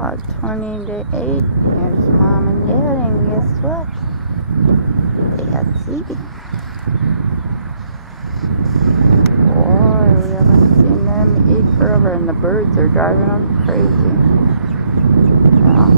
About 20 to 8. Here's mom and dad, and guess what? They got seating. Boy, we haven't seen them eat forever, and the birds are driving them crazy. Yeah.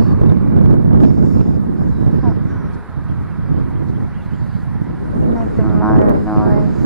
Making a lot of noise.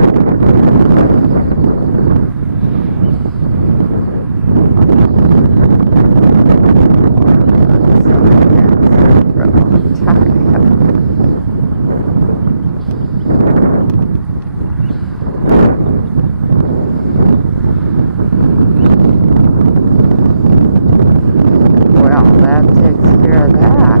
Well, that takes care of that.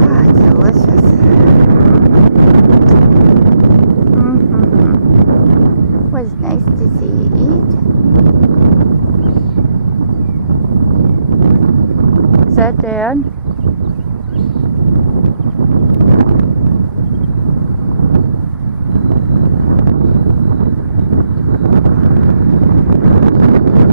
Ah, delicious. Mm-hmm. Was nice to see you eat. Is that Dad?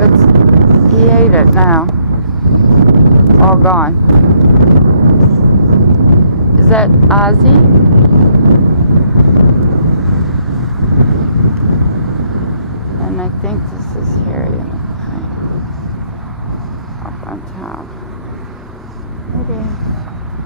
It's he ate it now. All gone. Is that Ozzie? And I think this is Harry pine. Up on top. Maybe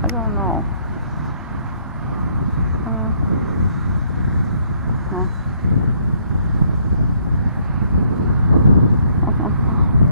I don't know. Uh, huh.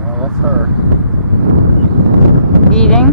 Well, that's her. Eating?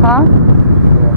Huh? Yeah,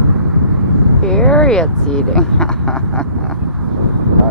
Harriet's eating. I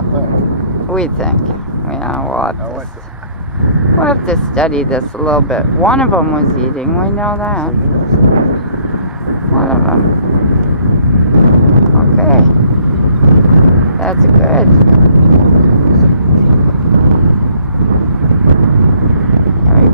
think. we think. Yeah, we'll have, I to, to. we'll have to study this a little bit. One of them was eating, we know that. One of them. Okay. That's good.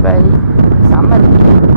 Váy.